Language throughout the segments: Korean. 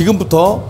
지금부터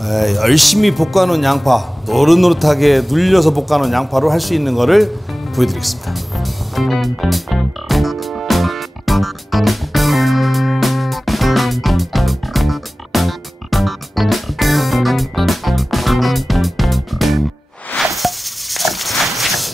에, 열심히 볶아놓은 양파 노릇노릇하게 눌려서 볶아놓은 양파로 할 수 있는 거를 보여드리겠습니다.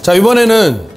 자 이번에는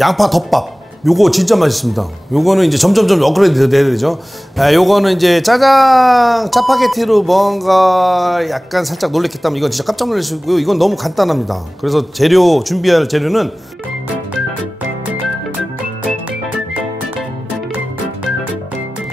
양파 덮밥 요거 진짜 맛있습니다. 요거는 이제 점점점 업그레이드 돼야 되죠. 아, 요거는 이제 짜장 짜파게티로 뭔가 약간 살짝 놀랬겠다면 이건 진짜 깜짝 놀라시고요. 이건 너무 간단합니다. 그래서 재료 준비할 재료는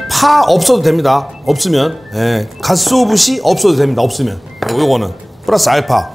파 없어도 됩니다. 없으면. 예, 갓소부시 없어도 됩니다. 없으면. 요- 요거는. 플러스 알파.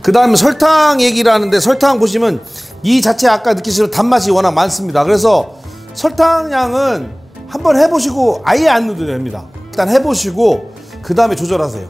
그 다음에 설탕 얘기를 하는데 설탕 보시면 이 자체 아까 느끼시는 단맛이 워낙 많습니다 그래서 설탕량은 한번 해보시고 아예 안 넣어도 됩니다 일단 해보시고 그 다음에 조절하세요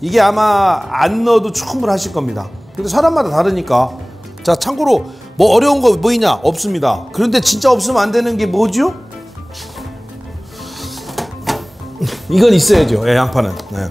이게 아마 안 넣어도 충분하실 겁니다 근데 사람마다 다르니까 자 참고로 뭐 어려운 거 뭐 있냐 없습니다 그런데 진짜 없으면 안 되는 게 뭐죠? 이건 있어야죠. 예, 양파는. 네.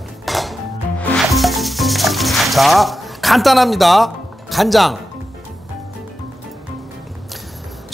자, 간단합니다. 간장.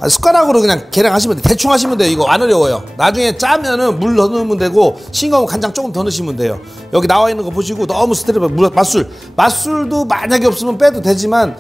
아, 숟가락으로 그냥 계량 하시면 돼요. 대충 하시면 돼요. 이거 안 어려워요. 나중에 짜면은 물더 넣으면 되고 싱거운 간장 조금 더 넣으시면 돼요. 여기 나와 있는 거 보시고 너무 스트레스 물 맛술. 맛술도 만약에 없으면 빼도 되지만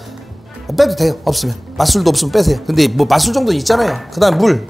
빼도 돼요. 없으면 맛술도 없으면 빼세요. 근데 뭐 맛술 정도는 있잖아요. 그 다음 물.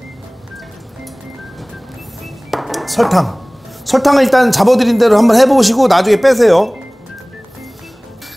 설탕. 설탕을 일단 잡아드린 대로 한번 해보시고 나중에 빼세요.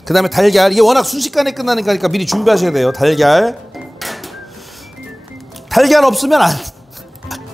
그 다음에 달걀. 이게 워낙 순식간에 끝나니까 그러니까 미리 준비하셔야 돼요. 달걀. 달걀 없으면 안.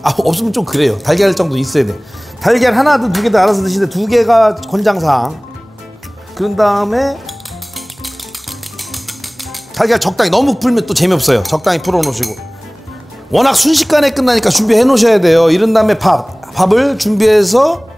아, 없으면 좀 그래요. 달걀 정도 있어야 돼. 달걀 하나든 두 개든 알아서 드시는데 두 개가 권장사항. 그런 다음에 달걀 적당히 너무 풀면 또 재미없어요. 적당히 풀어 놓으시고. 워낙 순식간에 끝나니까 준비해 놓으셔야 돼요. 이런 다음에 밥. 밥을 준비해서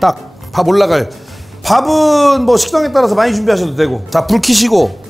딱 밥 올라갈 밥은 뭐 식성에 따라서 많이 준비하셔도 되고 자 불 켜시고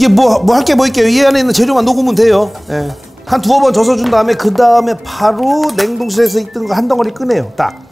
이게 뭐 뭐 할 게 뭐 있게요 이 안에 있는 재료만 녹으면 돼요. 예. 한 두어 번 젖어준 다음에 그 다음에 바로 냉동실에서 있던 거 한 덩어리 꺼내요. 딱.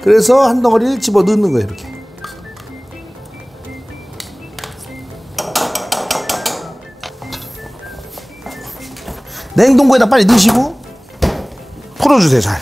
그래서 한 덩어리를 집어 넣는 거예요 이렇게. 냉동고에다 빨리 넣으시고 풀어주세요 잘.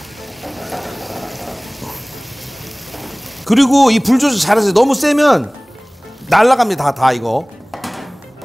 그리고 이 불 조절 잘하세요 너무 세면 날라갑니다 다, 다 이거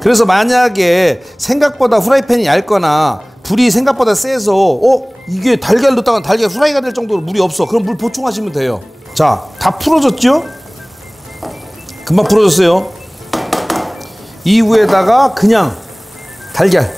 그래서 만약에 생각보다 후라이팬이 얇거나 불이 생각보다 세서 어 이게 달걀 넣다가 달걀 후라이가 될 정도로 물이 없어. 그럼 물 보충하시면 돼요. 자 다 풀어졌죠? 금방 풀어졌어요. 이후에다가 그냥 달걀.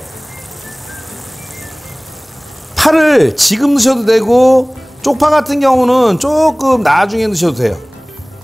파를 지금 넣으셔도 되고 쪽파 같은 경우는 조금 나중에 넣으셔도 돼요.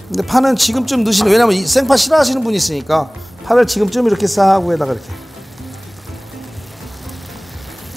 근데 파는 지금쯤 넣으시는 왜냐면 이 생파 싫어하시는 분이 있으니까 파를 지금쯤 이렇게 싹 위에다가 이렇게.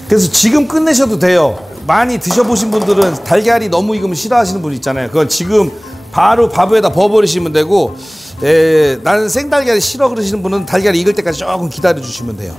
그래서 지금 끝내셔도 돼요. 많이 드셔보신 분들은 달걀이 너무 익으면 싫어하시는 분 있잖아요. 그건 지금 바로 밥 위에다 버버리시면 되고 에, 나는 생달걀이 싫어 그러시는 분은 달걀이 익을 때까지 조금 기다려 주시면 돼요.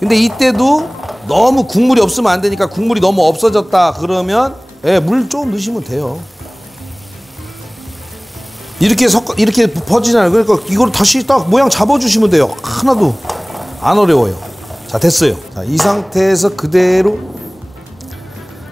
근데 이때도 너무 국물이 없으면 안 되니까 국물이 너무 없어졌다 그러면 예, 물 조금 넣으시면 돼요. 이렇게 섞어 이렇게 퍼지잖아요. 그러니까 이걸 다시 딱 모양 잡아주시면 돼요. 하나도 안 어려워요. 자 됐어요. 자, 이 상태에서 그대로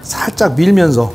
살짝 밀면서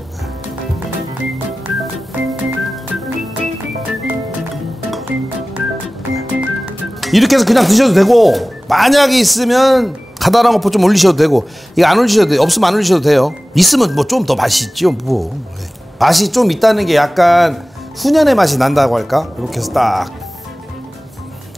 이렇게 해서 그냥 드셔도 되고 만약에 있으면 가다란 거포 좀 올리셔도 되고 이거 안 올리셔도 돼요 없으면 안 올리셔도 돼요 있으면 뭐 좀 더 맛이 있죠 뭐 네. 맛이 좀 있다는 게 약간 훈연의 맛이 난다고 할까? 이렇게 해서 딱.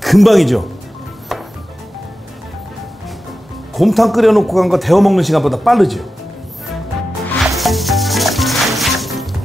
금방이죠. 곰탕 끓여놓고 간 거 데워 먹는 시간보다 빠르죠.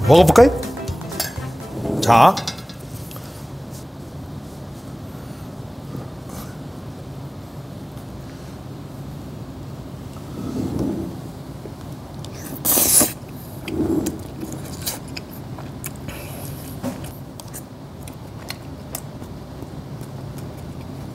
먹어볼까요? 자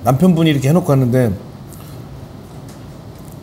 남편분이 이렇게 해놓고 왔는데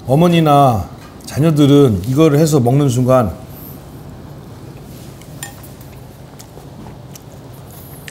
어머니나 자녀들은 이거를 해서 먹는 순간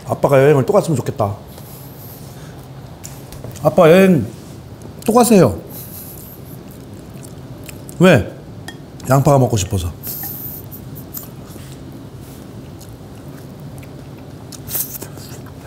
아빠가 여행을 또 갔으면 좋겠다. 아빠 여행 또 가세요. 왜? 양파가 먹고 싶어서.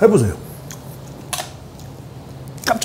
해보세요.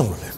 众人。